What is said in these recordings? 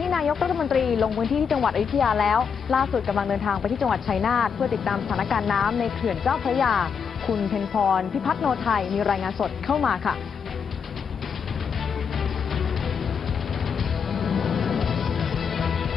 ที่นายกรัฐมนตรีลงพื้นที่ที่จังหวัดอยุธยาแล้ว ล่าสุดกำลังเดินทางไปที่จังหวัดชัยนาทเพื่อติดตามสถานการณ์น้ำในเขื่อนเจ้าพระยา คุณเพนพร พิพัฒน์โนไทยมีรายงานสดเข้ามาค่ะ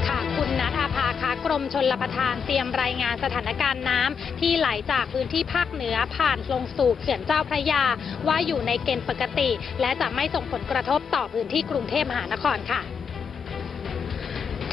ค่ะคุณนัทอาภาคะกรมชนรประทานเตรียมรายงานสถานการณ์น้ำที่ไหลจากพื้นที่ภาคเหนือผ่านลงสู่เขื่อนเจ้าพระยา ว่าอยู่ในเกณฑ์ปกติ และจะไม่ส่งผลกระทบต่อพื้นที่กรุงเทพมหานครค่ะ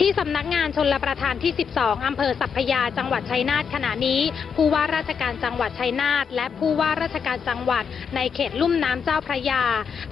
ที่สำนักงานชนรประทานที่ 12 อำเภอสัพพยา จังหวัดชัยนาทขณะนี้ ผู้ว่าราชการจังหวัดชัยนาทและผู้ว่าราชการจังหวัดในเขตลุ่มน้ำเจ้าพระยา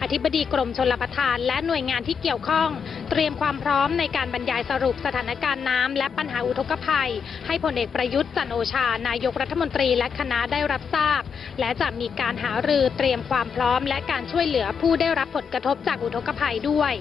อธิบดีกรมชนลประทาน และหน่วยงานที่เกี่ยวข้อง เตรียมความพร้อมในการบรรยายสรุปสถานการณ์น้ำและปัญหาอุทกภัย ให้พลเอกประยุทธ์จันโอชา นายกรัฐมนตรีและคณะได้รับทราบ และจะมีการหารือเตรียมความพร้อม และการช่วยเหลือผู้ได้รับผลกระทบจากอุทกภัยด้วย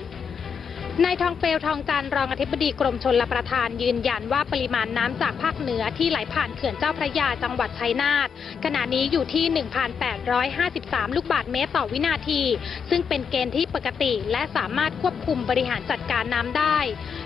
นายทองเปลวทองจันทร์รองอธิบดีกรมชลประทานยืนยันว่าปริมาณน้ำจากภาคเหนือที่ไหลผ่านเขื่อนเจ้าพระยาจังหวัดชัยนาทขณะนี้อยู่ที่ 1,853 ลูกบาศก์เมตรต่อวินาที ซึ่งเป็นเกณฑ์ที่ปกติและสามารถควบคุมบริหารจัดการน้ำได้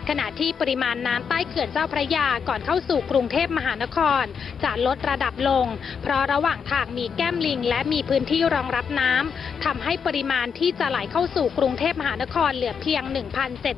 ขณะที่ปริมาณน้ำใต้เขื่อนเจ้าพระยาก่อนเข้าสู่กรุงเทพมหานคร จะลดระดับลง เพราะระหว่างทางมีแก้มลิง และมีพื้นที่รองรับน้ำทำให้ปริมาณที่จะไหลเข้าสู่กรุงเทพมหานครเหลือเพียง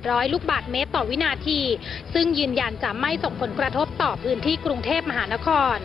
700 ลูกบาศก์เมตรต่อวินาที ซึ่งยืนยันจะไม่ส่งผลกระทบต่อพื้นที่กรุงเทพมหานคร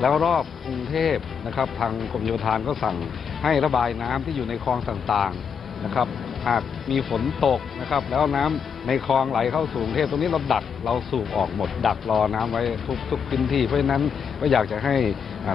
แล้วรอบกรุงเทพนะครับ ทางกรมโยธานก็สั่งให้ระบายน้ำที่อยู่ในคลองต่างๆนะครับหากมีฝนตกนะครับ แล้วน้ำในคลองไหลเข้าสู่กรุงเทพตรงนี้เราดักเราสูบออกหมด ดักรอน้ำไว้ทุกทุกพื้นที่เพราะฉะนั้นก็อยากจะให้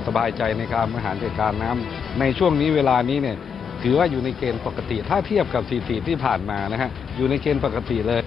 สบายใจในการบริหารจัดการน้ำในช่วงนี้เวลานี้เนี่ย ถือว่าอยู่ในเกณฑ์ปกติ ถ้าเทียบกับสถิติที่ผ่านมานะฮะอยู่ในเกณฑ์ปกติเลย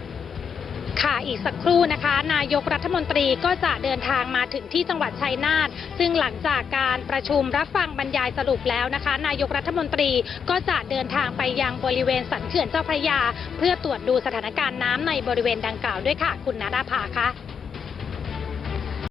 ค่ะอีกสักครู่นะคะ นายกรัฐมนตรีก็จะเดินทางมาถึงที่จังหวัดชัยนาทซึ่งหลังจากการประชุมรับฟังบรรยายสรุปแล้วนะคะ นายกรัฐมนตรีก็จะเดินทางไปยังบริเวณสันเขื่อนเจ้าพระยา เพื่อตรวจดูสถานการณ์น้ำในบริเวณดังกล่าวด้วยค่ะ คุณนาดาภาคะ